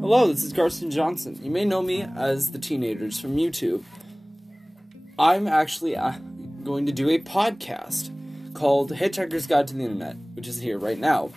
Hello, this is Carson Johnson. You may know me as the teenagers from YouTube. I'm actually uh, going to do a podcast called Hitchhiker's Guide to the Internet, which is here right now.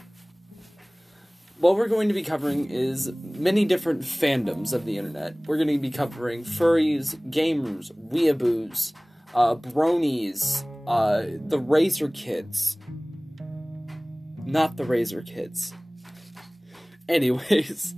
What we're going to be covering is many different fandoms of the internet. We're going to be covering furries, gamers, weeaboos, uh, bronies, uh, the Razor Kids. Not the Razor Kids. Anyways,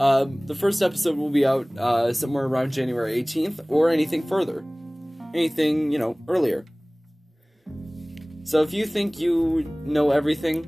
um, the first episode will be out uh, somewhere around January 18th or anything further. Anything, you know, earlier. So if you think you know everything,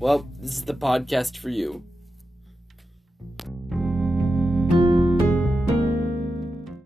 well, this is the podcast for you.